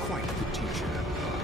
quite the teacher.